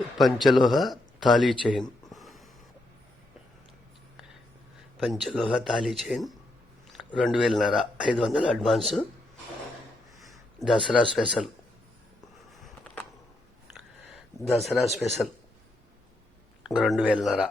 పంచలోహ తాళీ చైన్. పంచలోహ తాళీ చైన్ రెండు వేలన్నర ఐదు వందలు advance. Dasara special. Dasara special రెండు వేలన్నర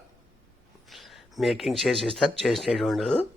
మేకింగ్ చేసి ఇస్తారు చేసినటువంటి ఉండదు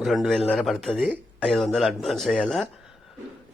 రెండు వేలన్నర పడుతుంది ఐదు వందలు అడ్వాన్స్ అయ్యేలా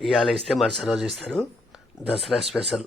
ఇవాళ ఇస్తే మరుసటి రోజు ఇస్తారు. దసరా స్పెషల్.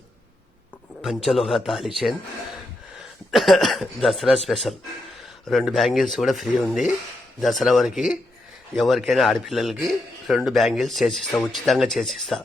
పంచలోహ తాళి చైన్. దసరా స్పెషల్. రెండు బ్యాంగిల్స్ కూడా ఫ్రీ ఉంది. దసరా వరకు ఎవరికైనా ఆడపిల్లలకి రెండు బ్యాంగిల్స్ చేసిస్తా ఉచితంగా చేసిస్తా.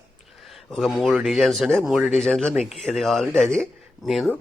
ఒక మూడు డిజైన్స్ ఉన్నాయి. మూడు డిజైన్స్లో మీకు ఏది కావాలంటే అది నేను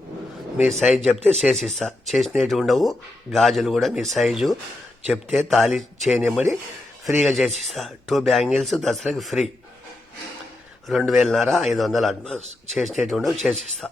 మీ సైజ్ చెప్తే చేసిస్తా. చేసినట్టు ఉండవు. గాజులు కూడా మీ సైజు చెప్తే తాళి చేయనిమ్మడి ఫ్రీగా చేసిస్తా. టూ బ్యాంగిల్స్ దసరాకి ఫ్రీ. రెండు వేలన్నర ఐదు వందలు అడ్వాన్స్. చేసినట్టు ఉండవు చేసిస్తా.